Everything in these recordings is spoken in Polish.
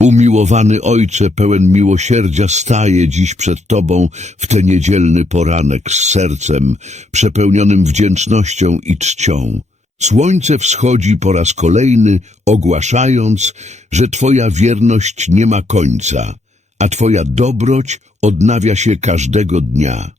Umiłowany Ojcze, pełen miłosierdzia, staję dziś przed Tobą w ten niedzielny poranek z sercem przepełnionym wdzięcznością i czcią. Słońce wschodzi po raz kolejny, ogłaszając, że Twoja wierność nie ma końca, a Twoja dobroć odnawia się każdego dnia.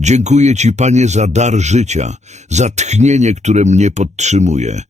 Dziękuję Ci, Panie, za dar życia, za tchnienie, które mnie podtrzymuje,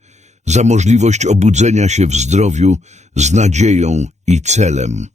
za możliwość obudzenia się w zdrowiu z nadzieją i celem.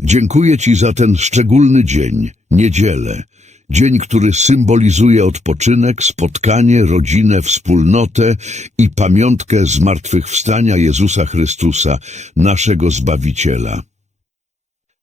Dziękuję Ci za ten szczególny dzień, niedzielę, dzień, który symbolizuje odpoczynek, spotkanie, rodzinę, wspólnotę i pamiątkę zmartwychwstania Jezusa Chrystusa, naszego Zbawiciela.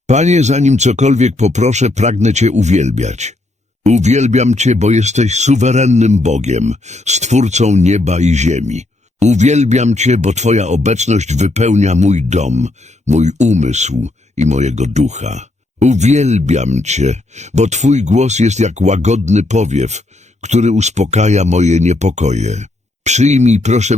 Panie, zanim cokolwiek poproszę, pragnę Cię uwielbiać. Uwielbiam Cię, bo jesteś suwerennym Bogiem, Stwórcą nieba i ziemi. Uwielbiam Cię, bo Twoja obecność wypełnia mój dom, mój umysł i mojego ducha. Uwielbiam Cię, bo Twój głos jest jak łagodny powiew, który uspokaja moje niepokoje. Przyjmij proszę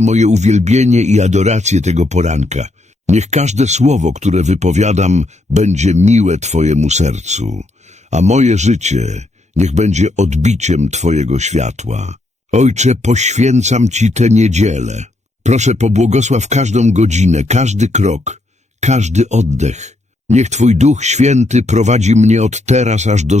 moje uwielbienie i adorację tego poranka. Niech każde słowo, które wypowiadam, będzie miłe Twojemu sercu, a moje życie niech będzie odbiciem Twojego światła. Ojcze, poświęcam Ci tę niedzielę. Proszę pobłogosław każdą godzinę, każdy krok, każdy oddech. Niech Twój Duch Święty prowadzi mnie od teraz aż do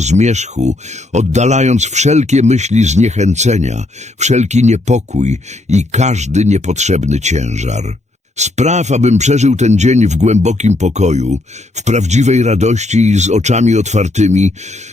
zmierzchu, oddalając wszelkie myśli zniechęcenia, wszelki niepokój i każdy niepotrzebny ciężar. Spraw, abym przeżył ten dzień w głębokim pokoju, w prawdziwej radości i z oczami otwartymi,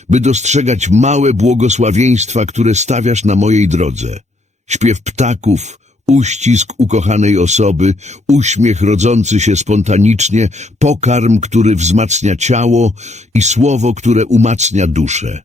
by dostrzegać małe błogosławieństwa, które stawiasz na mojej drodze. Śpiew ptaków, uścisk ukochanej osoby, uśmiech rodzący się spontanicznie, pokarm, który wzmacnia ciało i słowo, które umacnia duszę.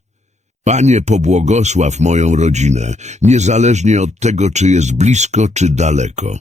Panie, pobłogosław moją rodzinę, niezależnie od tego, czy jest blisko, czy daleko.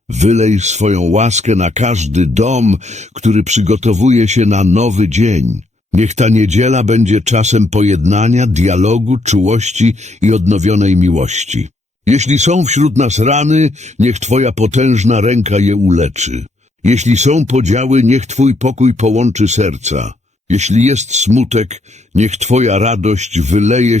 Wylej swoją łaskę na każdy dom, który przygotowuje się na nowy dzień. Niech ta niedziela będzie czasem pojednania, dialogu, czułości i odnowionej miłości. Jeśli są wśród nas rany, niech Twoja potężna ręka je uleczy. Jeśli są podziały, niech Twój pokój połączy serca. Jeśli jest smutek, niech Twoja radość wyleje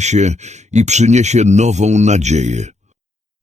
się i przyniesie nową nadzieję.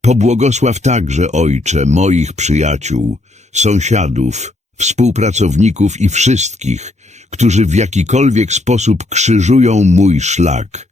Pobłogosław także, Ojcze, moich przyjaciół, sąsiadów, współpracowników i wszystkich, którzy w jakikolwiek sposób krzyżują mój szlak.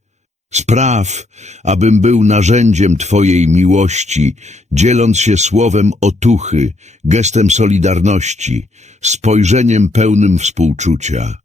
Spraw, abym był narzędziem Twojej miłości, dzieląc się słowem otuchy, gestem solidarności, spojrzeniem pełnym współczucia.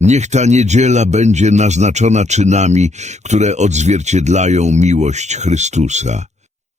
Niech ta niedziela będzie naznaczona czynami, które odzwierciedlają miłość Chrystusa.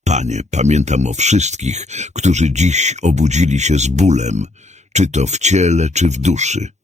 Panie, pamiętam o wszystkich, którzy dziś obudzili się z bólem, czy to w ciele, czy w duszy.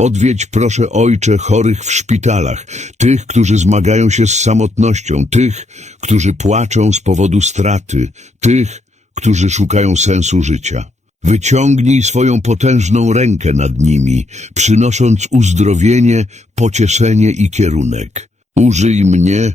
Odwiedź proszę Ojcze chorych w szpitalach, tych, którzy zmagają się z samotnością, tych, którzy płaczą z powodu straty, tych, którzy szukają sensu życia. Wyciągnij swoją potężną rękę nad nimi, przynosząc uzdrowienie, pocieszenie i kierunek. Użyj mnie,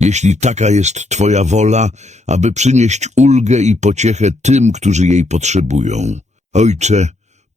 jeśli taka jest Twoja wola, aby przynieść ulgę i pociechę tym, którzy jej potrzebują. Ojcze,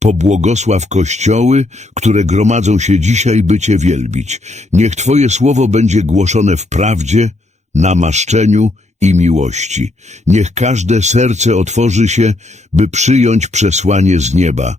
pobłogosław kościoły, które gromadzą się dzisiaj, by Cię wielbić. Niech Twoje słowo będzie głoszone w prawdzie, namaszczeniu i miłości. Niech każde serce otworzy się, by przyjąć przesłanie z nieba.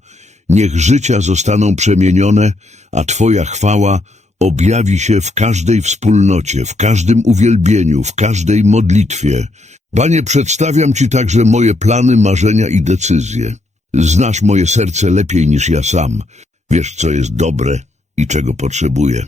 Niech życia zostaną przemienione, a Twoja chwała objawi się w każdej wspólnocie, w każdym uwielbieniu, w każdej modlitwie. Panie, przedstawiam Ci także moje plany, marzenia i decyzje. Znasz moje serce lepiej niż ja sam. Wiesz, co jest dobre i czego potrzebuję.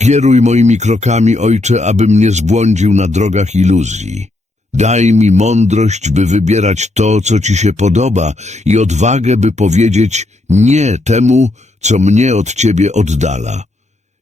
Kieruj moimi krokami, Ojcze, abym nie zbłądził na drogach iluzji. Daj mi mądrość, by wybierać to, co Ci się podoba i odwagę, by powiedzieć nie temu, co mnie od Ciebie oddala.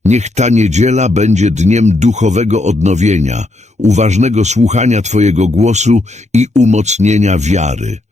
Niech ta niedziela będzie dniem duchowego odnowienia, uważnego słuchania Twojego głosu i umocnienia wiary.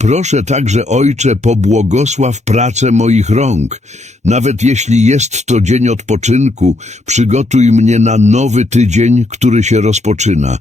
Proszę także, Ojcze, pobłogosław pracę moich rąk. Nawet jeśli jest to dzień odpoczynku, przygotuj mnie na nowy tydzień, który się rozpoczyna.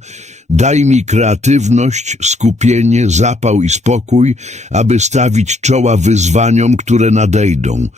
Daj mi kreatywność, skupienie, zapał i spokój, aby stawić czoła wyzwaniom, które nadejdą.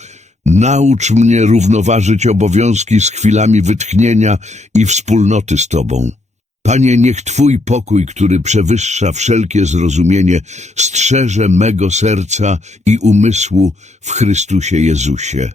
Naucz mnie równoważyć obowiązki z chwilami wytchnienia i wspólnoty z Tobą. Panie, niech Twój pokój, który przewyższa wszelkie zrozumienie, strzeże mego serca i umysłu w Chrystusie Jezusie.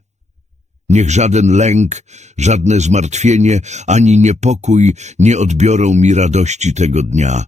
Niech żaden lęk, żadne zmartwienie, ani niepokój nie odbiorą mi radości tego dnia.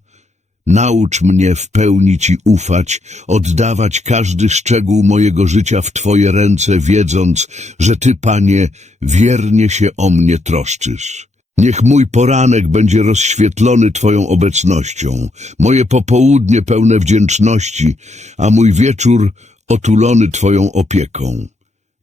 Naucz mnie w pełni Ci ufać, oddawać każdy szczegół mojego życia w Twoje ręce, wiedząc, że Ty, Panie, wiernie się o mnie troszczysz. Niech mój poranek będzie rozświetlony Twoją obecnością, moje popołudnie pełne wdzięczności, a mój wieczór otulony Twoją opieką.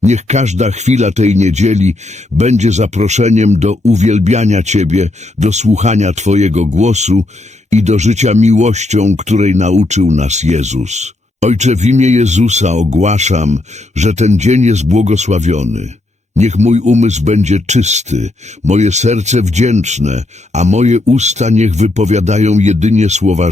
Niech każda chwila tej niedzieli będzie zaproszeniem do uwielbiania Ciebie, do słuchania Twojego głosu i do życia miłością, której nauczył nas Jezus. Ojcze, w imię Jezusa ogłaszam, że ten dzień jest błogosławiony. Niech mój umysł będzie czysty, moje serce wdzięczne, a moje usta niech wypowiadają jedynie słowa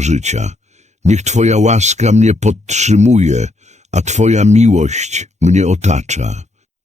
życia. Niech Twoja łaska mnie podtrzymuje, a Twoja miłość mnie otacza.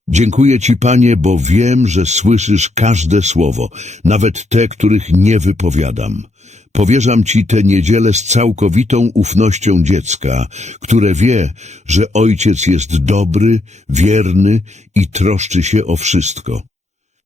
Dziękuję Ci, Panie, bo wiem, że słyszysz każde słowo, nawet te, których nie wypowiadam. Powierzam Ci tę niedzielę z całkowitą ufnością dziecka, które wie, że Ojciec jest dobry, wierny i troszczy się o wszystko.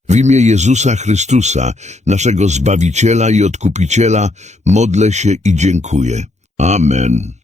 W imię Jezusa Chrystusa, naszego Zbawiciela i Odkupiciela, modlę się i dziękuję. Amen.